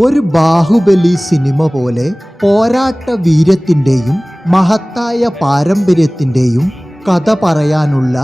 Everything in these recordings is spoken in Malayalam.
ഒരു ബാഹുബലി സിനിമ പോലെ പോരാട്ട വീര്യത്തിന്റെയും മഹത്തായ പാരമ്പര്യത്തിന്റെയും കഥ പറയാനുള്ള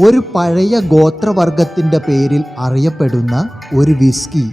ഒരു പഴയ ഗോത്രവർഗത്തിന്റെ പേരിൽ അറിയപ്പെടുന്ന ഒരു വിസ്കി.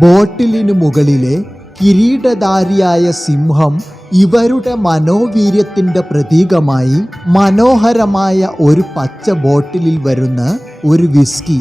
ബോട്ടിലിനു മുകളിലെ കിരീടധാരിയായ സിംഹം ഇവരുടെ മനോവീര്യത്തിന്റെ പ്രതീകമായി മനോഹരമായ ഒരു പച്ച ബോട്ടിലിൽ വരുന്ന ഒരു വിസ്കി.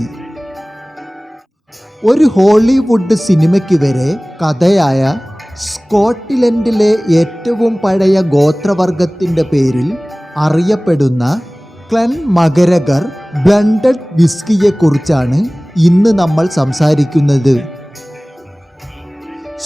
ഒരു ഹോളിവുഡ് സിനിമയ്ക്ക് വരെ കഥയായ സ്കോട്ട്ലൻഡിലെ ഏറ്റവും പഴയ ഗോത്രവർഗത്തിന്റെ പേരിൽ അറിയപ്പെടുന്ന ക്ലെൻ മകരഗർ ബ്ലണ്ടഡ് വിസ്കിയെക്കുറിച്ചാണ് ഇന്ന് നമ്മൾ സംസാരിക്കുന്നത്.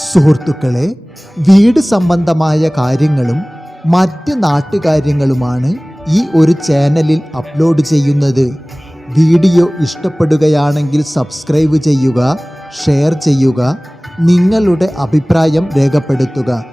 സുഹൃത്തുക്കളെ വീട് സംബന്ധമായ കാര്യങ്ങളും മറ്റ് നാട്ടുകാര്യങ്ങളുമാണ് ഈ ഒരു ചാനലിൽ അപ്ലോഡ് ചെയ്യുന്നത്. വീഡിയോ ഇഷ്ടപ്പെടുകയാണെങ്കിൽ സബ്സ്ക്രൈബ് ചെയ്യുക ഷെയർ ചെയ്യുക നിങ്ങളുടെ അഭിപ്രായം രേഖപ്പെടുത്തുക.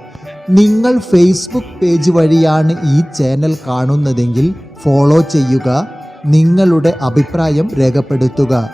നിങ്ങൾ ഫേസ്ബുക്ക് പേജ് വഴിയാണ് ഈ ചാനൽ കാണുന്നതെങ്കിൽ ഫോളോ ചെയ്യുക നിങ്ങളുടെ അഭിപ്രായം രേഖപ്പെടുത്തുക.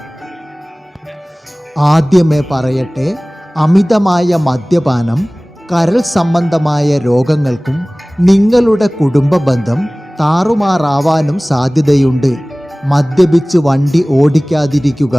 ആദ്യമേ പറയട്ടെ അമിതമായ മദ്യപാനം കരൾ സംബന്ധമായ രോഗങ്ങൾക്കും നിങ്ങളുടെ കുടുംബ ബന്ധം താറുമാറാവാനും സാധ്യതയുണ്ട്. മദ്യപിച്ച് വണ്ടി ഓടിക്കാതിരിക്കുക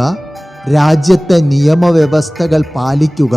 രാജ്യത്തെ നിയമവ്യവസ്ഥകൾ പാലിക്കുക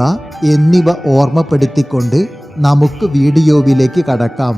എന്നിവ ഓർമ്മപ്പെടുത്തിക്കൊണ്ട് നമുക്ക് വീഡിയോവിലേക്ക് കടക്കാം.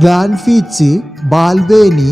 ഗ്ലാൻഫീച്ച് ബാൽവേനി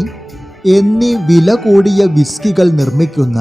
എന്നീ വില കൂടിയ വിസ്കികൾ നിർമ്മിക്കുന്ന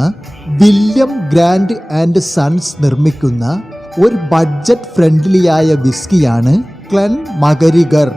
വില്യം ഗ്രാൻഡ് ആൻഡ് സൺസ് നിർമ്മിക്കുന്ന ഒരു ബഡ്ജറ്റ് ഫ്രണ്ട്ലിയായ വിസ്കിയാണ് ക്ലൻ മകരിഗർ.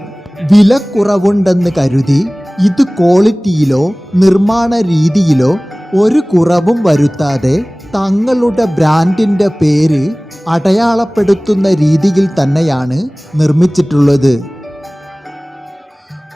വില കുറവുണ്ടെന്ന് കരുതി ഇത് ക്വാളിറ്റിയിലോ നിർമ്മാണ രീതിയിലോ ഒരു കുറവും വരുത്താതെ തങ്ങളുടെ ബ്രാൻഡിന്റെ പേര് അടയാളപ്പെടുത്തുന്ന രീതിയിൽ തന്നെയാണ് നിർമ്മിച്ചിട്ടുള്ളത്.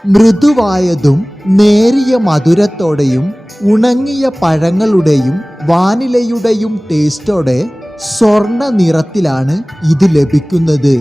മൃദുവായതും നേരിയ മധുരത്തോടെയും ഉണങ്ങിയ പഴങ്ങളുടെയും വാനിലയുടെയും ടേസ്റ്റോടെ സ്വർണ നിറത്തിലാണ് ഇത് ലഭിക്കുന്നത്.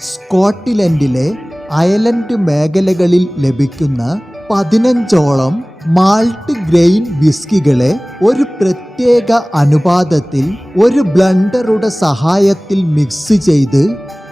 സ്കോട്ട്ലൻഡിലെ അയലൻഡ് മേഖലകളിൽ ലഭിക്കുന്ന പതിനഞ്ചോളം മാൾട്ട് ഗ്രെയിൻ വിസ്കികളെ ഒരു പ്രത്യേക അനുപാതത്തിൽ ഒരു ബ്ലണ്ടറുടെ സഹായത്തിൽ മിക്സ് ചെയ്ത്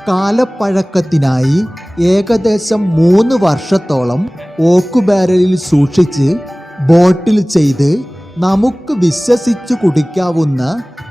കാലപ്പഴക്കത്തിനായി ഏകദേശം മൂന്ന് വർഷത്തോളം ഓക്കുബാരലിൽ സൂക്ഷിച്ച് ബോട്ടിൽ ചെയ്ത് നമുക്ക് വിശ്വസിച്ചു കുടിക്കാവുന്ന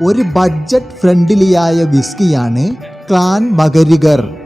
ഒരു ബഡ്ജറ്റ് ഫ്രണ്ട്ലിയായ വിസ്കിയാണ് ക്ലാൻ മകരിഗർ.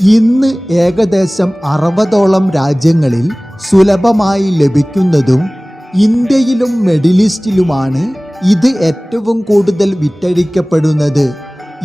ഇന്ന് ഏകദേശം അറുപതോളം രാജ്യങ്ങളിൽ സുലഭമായി ലഭിക്കുന്നതും ഇന്ത്യയിലും മെഡിലിസ്റ്റിലുമാണ് ഇത് ഏറ്റവും കൂടുതൽ വിറ്റഴിക്കപ്പെടുന്നത്.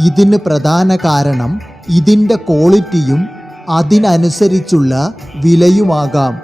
ഇതിന് പ്രധാന കാരണം ഇതിന്റെ ക്വാളിറ്റിയും അതിനനുസരിച്ചുള്ള വിലയുമാകാം.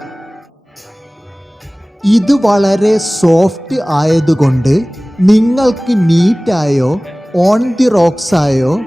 ഇത് വളരെ സോഫ്റ്റ് ആയതുകൊണ്ട് നിങ്ങൾക്ക് നീറ്റായോ ഓൺ ദി റോക്സായോ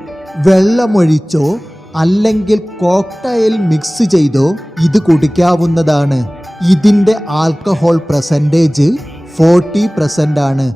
വെള്ളമൊഴിച്ചോ അല്ലെങ്കിൽ കോക്ടയിൽ മിക്സ് ചെയ്തോ ഇത് കുടിക്കാവുന്നതാണ്. ഇതിന്റെ ആൽക്കഹോൾ പ്രസന്റേജ് ഫോർട്ടി പെർസെന്റ് ആണ്.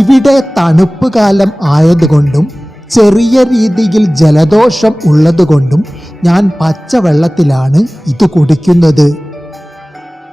ഇവിടെ തണുപ്പ് കാലം ആയതുകൊണ്ടും ചെറിയ രീതിയിൽ ജലദോഷം ഉള്ളതുകൊണ്ടും ഞാൻ പച്ചവെള്ളത്തിലാണ് ഇത് കുടിക്കുന്നത്.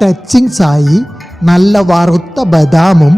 ടച്ചിങ്സ് ആയി നല്ല വറുത്ത ബദാമും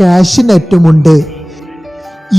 കാഷ്നറ്റുമുണ്ട്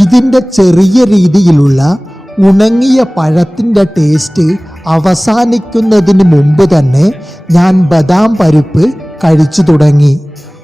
ഇതിന്റെ ചെറിയ രീതിയിലുള്ള ഉണങ്ങിയ പഴത്തിന്റെ ടേസ്റ്റ് അവസാനിക്കുന്നതിന് മുമ്പ് തന്നെ ഞാൻ ബദാം പരിപ്പ് കഴിച്ചു തുടങ്ങി.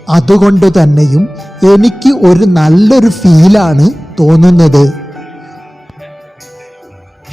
അതുകൊണ്ട് തന്നെയും എനിക്ക് ഒരു നല്ലൊരു ഫീലാണ് തോന്നുന്നത്.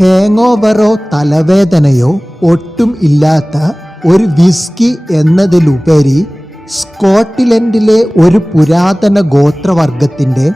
ഹാങ് ഓവറോ തലവേദനയോ ഒട്ടും ഇല്ലാത്ത ഒരു വിസ്കി എന്നതിലുപരി സ്കോട്ട്ലൻഡിലെ ഒരു പുരാതന ഗോത്രവർഗത്തിന്റെ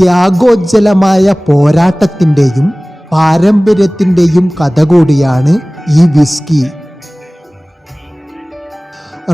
ത്യാഗോജ്ജലമായ പോരാട്ടത്തിന്റെയും പാരമ്പര്യത്തിന്റെയും കഥ കൂടിയാണ് ഈ whisky.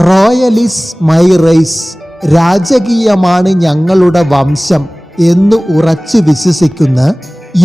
Royal is my race രാജകീയമാണ് ഞങ്ങളുടെ വംശം എന്ന് ഉറച്ചു വിശ്വസിക്കുന്ന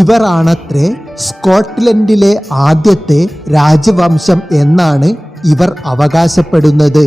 ഇവരാണത്രേ സ്കോട്ട്ലൻഡിലെ ആദ്യത്തെ രാജവംശം എന്നാണ് ഇവർ അവകാശപ്പെടുന്നത്.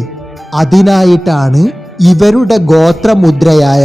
അതിനായിട്ടാണ് ഇവരുടെ ഗോത്രമുദ്രയായ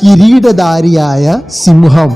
കിരീടധാരിയായ സിംഹം.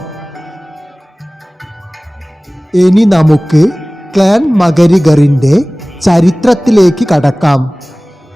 ഇനി നമുക്ക് ക്ലാൻ മകരിഗറിന്റെ ചരിത്രത്തിലേക്ക് കടക്കാം.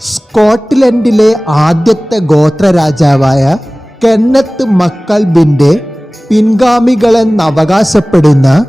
സ്കോട്ട്ലൻഡിലെ ആദ്യത്തെ ഗോത്ര രാജാവായ കെന്നത്ത് മക്കൾബിന്റെ പിൻഗാമികളെന്നവകാശപ്പെടുന്ന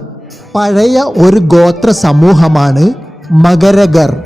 പഴയ ഒരു ഗോത്ര സമൂഹമാണ് മകരഗർ.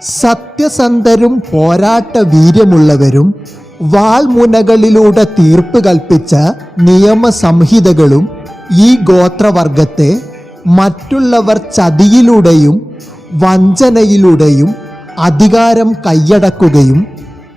സത്യസന്ധരും പോരാട്ട വീര്യമുള്ളവരും വാൾമുനകളിലൂടെ തീർപ്പ് കൽപ്പിച്ച നിയമസംഹിതകളും ഈ ഗോത്രവർഗത്തെ മറ്റുള്ളവർ ചതിയിലൂടെയും വഞ്ചനയിലൂടെയും അധികാരം കൈയടക്കുകയും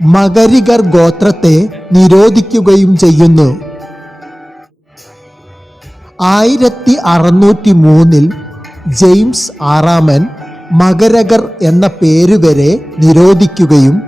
മകരികർ ഗോത്രത്തെ നിരോധിക്കുകയും ചെയ്യുന്നു. ആയിരത്തി അറുന്നൂറ്റി മൂന്നിൽ ജെയിംസ് ആറാമൻ മകരകർ എന്ന പേരുവരെ നിരോധിക്കുകയും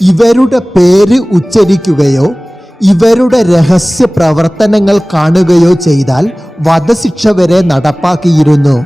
ഇവരുടെ പേര് ഉച്ചരിക്കുകയോ ഇവരുടെ രഹസ്യ പ്രവർത്തനങ്ങൾ കാണുകയോ ചെയ്താൽ വധശിക്ഷ വരെ നടപ്പാക്കിയിരുന്നു.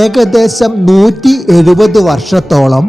ഏകദേശം നൂറ്റി എഴുപത് വർഷത്തോളം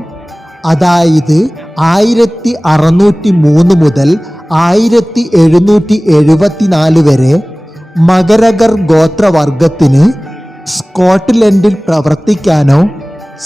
അതായത് ആയിരത്തി അറുന്നൂറ്റി മൂന്ന് മുതൽ ആയിരത്തി എഴുന്നൂറ്റി എഴുപത്തിനാല് വരെ മകരഗർ ഗോത്രവർഗത്തിന് സ്കോട്ട്ലൻഡിൽ പ്രവർത്തിക്കാനോ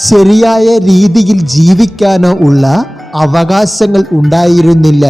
ശരിയായ രീതിയിൽ ജീവിക്കാനോ ഉള്ള അവകാശങ്ങൾ ഉണ്ടായിരുന്നില്ല.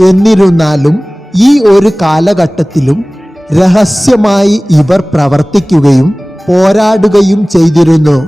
എന്നിരുന്നാലും ഈ ഒരു കാലഘട്ടത്തിലും രഹസ്യമായി ഇവർ പ്രവർത്തിക്കുകയും പോരാടുകയും ചെയ്തിരുന്നു.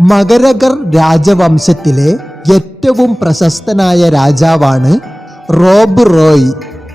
മകരകർ രാജവംശത്തിലെ ഏറ്റവും പ്രശസ്തനായ രാജാവാണ് റോബ് റോയ്.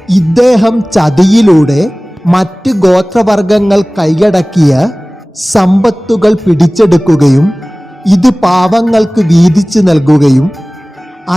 ഇദ്ദേഹം ചതിയിലൂടെ മറ്റ് ഗോത്രവർഗങ്ങൾ കൈയടക്കിയ സമ്പത്തുകൾ പിടിച്ചെടുക്കുകയും ഇത് പാവങ്ങൾക്ക് വീതിച്ചു നൽകുകയും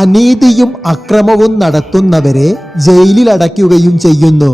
അനീതിയും അക്രമവും നടത്തുന്നവരെ ജയിലിൽ അടയ്ക്കുകയും ചെയ്യുന്നു.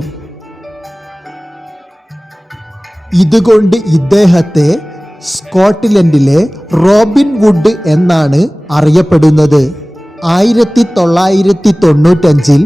ഇതുകൊണ്ട് ഇദ്ദേഹത്തെ സ്കോട്ട്ലൻഡിലെ റോബിൻ വുഡ് എന്നാണ് അറിയപ്പെടുന്നത്. ആയിരത്തി തൊള്ളായിരത്തി തൊണ്ണൂറ്റഞ്ചിൽ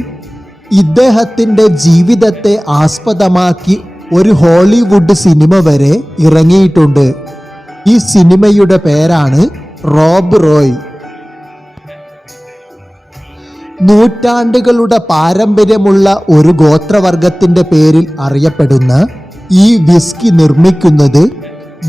ഇദ്ദേഹത്തിന്റെ ജീവിതത്തെ ആസ്പദമാക്കി ഒരു ഹോളിവുഡ് സിനിമ വരെ ഇറങ്ങിയിട്ടുണ്ട്. ഈ സിനിമയുടെ പേരാണ് റോബ് റോയ്. നൂറ്റാണ്ടുകളുടെ പാരമ്പര്യമുള്ള ഒരു ഗോത്രവർഗത്തിന്റെ പേരിൽ അറിയപ്പെടുന്ന ഈ വിസ്കി നിർമ്മിക്കുന്നത്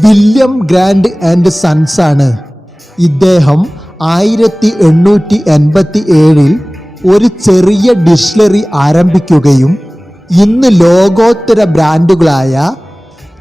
വില്യം ഗ്രാൻഡ് ആൻഡ് സൺസ് ആണ്. ഇദ്ദേഹം ആയിരത്തി എണ്ണൂറ്റി എൺപത്തി ഏഴിൽ ഒരു ചെറിയ ഡിസ്ലറി ആരംഭിക്കുകയും ഇന്ന് ലോകോത്തര ബ്രാൻഡുകളായ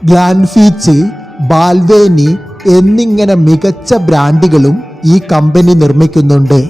ഗ്ലാൻഫീച്ച് ബാൽവേനി എന്നിങ്ങനെ മികച്ച ബ്രാൻഡുകളും ഈ കമ്പനി നിർമ്മിക്കുന്നുണ്ട്.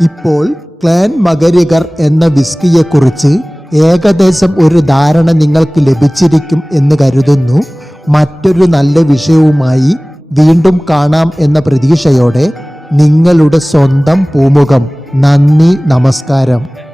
ഇപ്പോൾ ക്ലാൻ മകരികർ എന്ന വിസ്കിയെക്കുറിച്ച് ഏകദേശം ഒരു ധാരണ നിങ്ങൾക്ക് ലഭിച്ചിരിക്കും എന്ന് കരുതുന്നു. മറ്റൊരു നല്ല വിഷയവുമായി വീണ്ടും കാണാം എന്ന പ്രതീക്ഷയോടെ നിങ്ങളുടെ സ്വന്തം പൂമുഖം. നന്ദി നമസ്കാരം.